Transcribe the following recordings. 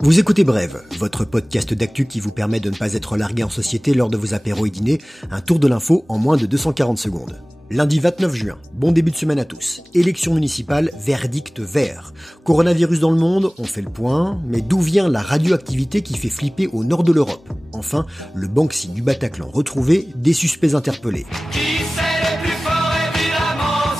Vous écoutez Brève, votre podcast d'actu qui vous permet de ne pas être largué en société lors de vos apéros et dîners, un tour de l'info en moins de 240 secondes. Lundi 29 juin, bon début de semaine à tous. Élection municipale, verdict vert. Coronavirus dans le monde, on fait le point, mais d'où vient la radioactivité qui fait flipper au nord de l'Europe? Enfin, le Banksy du Bataclan retrouvé, des suspects interpellés.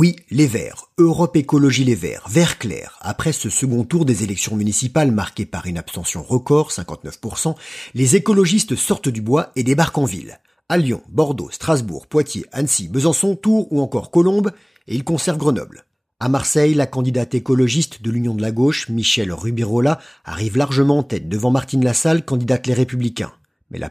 Oui, les Verts. Europe Écologie Les Verts. Vert clair. Après ce second tour des élections municipales marqué par une abstention record, 59%, les écologistes sortent du bois et débarquent en ville. À Lyon, Bordeaux, Strasbourg, Poitiers, Annecy, Besançon, Tours ou encore Colombes, et ils conservent Grenoble. À Marseille, la candidate écologiste de l'Union de la gauche, Michel Rubirola, arrive largement en tête devant Martine Lassalle, candidate Les Républicains. Mais la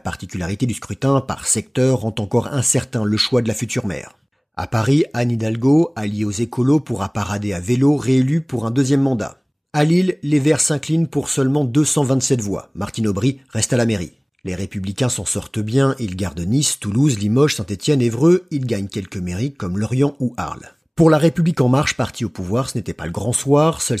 particularité du scrutin par secteur rend encore incertain le choix de la future maire. À Paris, Anne Hidalgo, alliée aux écolos, pourra parader à vélo, réélue pour un deuxième mandat. À Lille, les Verts s'inclinent pour seulement 227 voix. Martine Aubry reste à la mairie. Les Républicains s'en sortent bien, ils gardent Nice, Toulouse, Limoges, Saint-Étienne, Évreux, ils gagnent quelques mairies comme Lorient ou Arles. Pour la République en marche, parti au pouvoir, ce n'était pas le grand soir, seule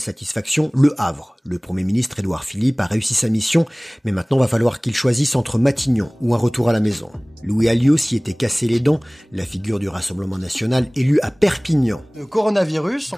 satisfaction, le Havre. Le Premier ministre Édouard Philippe a réussi sa mission, mais maintenant va falloir qu'il choisisse entre Matignon ou un retour à la maison. Louis Alliot s'y était cassé les dents, la figure du Rassemblement national élu à Perpignan. Le coronavirus.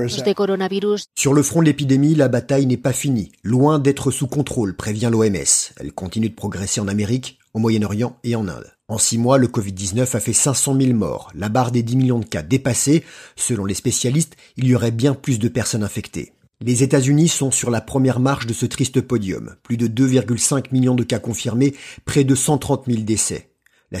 coronavirus. Sur le front de l'épidémie, la bataille n'est pas finie, loin d'être sous contrôle, prévient l'OMS. Elle continue de progresser en Amérique, au Moyen-Orient et en Inde. En six mois, le Covid-19 a fait 500 000 morts, la barre des 10 millions de cas dépassée. Selon les spécialistes, il y aurait bien plus de personnes infectées. Les États-Unis sont sur la première marche de ce triste podium. Plus de 2,5 millions de cas confirmés, près de 130 000 décès. La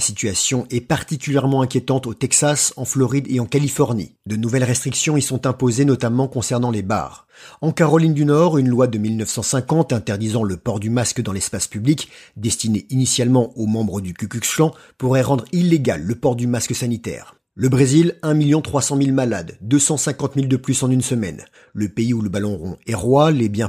situation est particulièrement inquiétante au Texas, en Floride et en Californie. De nouvelles restrictions y sont imposées notamment concernant les bars. En Caroline du Nord, une loi de 1950 interdisant le port du masque dans l'espace public, destinée initialement aux membres du Ku Klux Klan, pourrait rendre illégal le port du masque sanitaire. Le Brésil, 1 300 000 malades, 250 000 de plus en une semaine. Le pays où le ballon rond est roi, les biens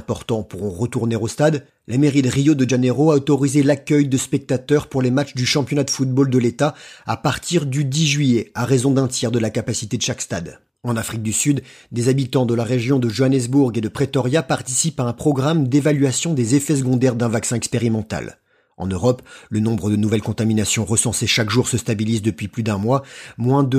portants pourront retourner au stade. La mairie de Rio de Janeiro a autorisé l'accueil de spectateurs pour les matchs du championnat de football de l'État à partir du 10 juillet, à raison d'un tiers de la capacité de chaque stade. En Afrique du Sud, des habitants de la région de Johannesburg et de Pretoria participent à un programme d'évaluation des effets secondaires d'un vaccin expérimental. En Europe, le nombre de nouvelles contaminations recensées chaque jour se stabilise depuis plus d'un mois, moins de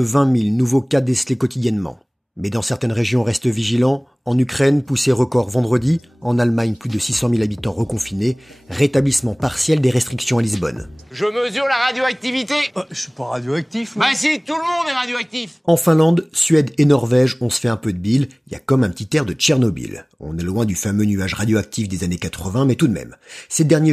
20 000 nouveaux cas décelés quotidiennement. Mais dans certaines régions, reste vigilant. En Ukraine, poussé record vendredi. En Allemagne, plus de 600 000 habitants reconfinés. Rétablissement partiel des restrictions à Lisbonne. Je mesure la radioactivité. Euh, je suis pas radioactif. Bah si, tout le monde est radioactif. En Finlande, Suède et Norvège, on se fait un peu de bile. Il y a comme un petit air de Tchernobyl. On est loin du fameux nuage radioactif des années 80, mais tout de même. Ces derniers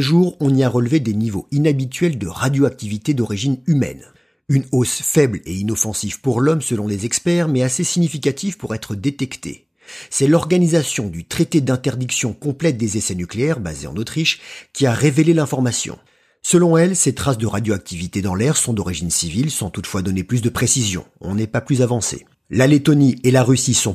jours, on y a relevé des niveaux inhabituels de radioactivité d'origine humaine. Une hausse faible et inoffensive pour l'homme selon les experts, mais assez significative pour être détectée. C'est l'organisation du traité d'interdiction complète des essais nucléaires, basé en Autriche, qui a révélé l'information. Selon elle, ces traces de radioactivité dans l'air sont d'origine civile, sans toutefois donner plus de précision. On n'est pas plus avancé. La Lettonie et la Russie sont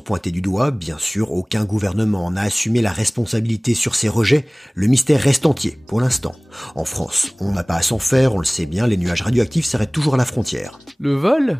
pointés du doigt, bien sûr, aucun gouvernement n'a assumé la responsabilité sur ces rejets, le mystère reste entier, pour l'instant. En France, on n'a pas à s'en faire, on le sait bien, les nuages radioactifs s'arrêtent toujours à la frontière. Le vol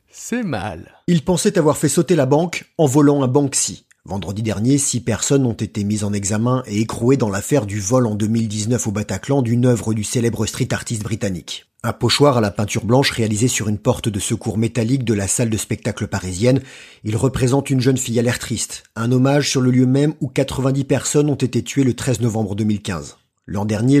C'est mal. Il pensait avoir fait sauter la banque en volant un Banksy. Vendredi dernier, six personnes ont été mises en examen et écrouées dans l'affaire du vol en 2019 au Bataclan d'une œuvre du célèbre street artiste britannique. Un pochoir à la peinture blanche réalisé sur une porte de secours métallique de la salle de spectacle parisienne. Il représente une jeune fille à l'air triste. Un hommage sur le lieu même où 90 personnes ont été tuées le 13 novembre 2015. L'an dernier,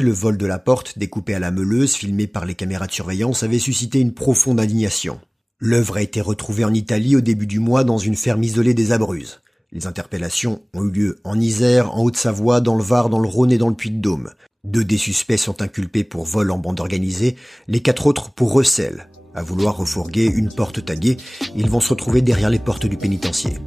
le vol de la porte, découpé à la meuleuse, filmé par les caméras de surveillance, avait suscité une profonde indignation. L'œuvre a été retrouvée en Italie au début du mois dans une ferme isolée des Abruzes. Les interpellations ont eu lieu en Isère, en Haute-Savoie, dans le Var, dans le Rhône et dans le Puy-de-Dôme. Deux des suspects sont inculpés pour vol en bande organisée, les quatre autres pour recel. À vouloir refourguer une porte taguée, ils vont se retrouver derrière les portes du pénitencier.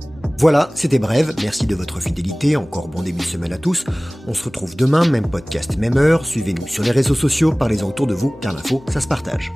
Voilà, c'était bref, merci de votre fidélité, encore bon début de semaine à tous. On se retrouve demain, même podcast, même heure, suivez-nous sur les réseaux sociaux, parlez-en autour de vous, car l'info, ça se partage.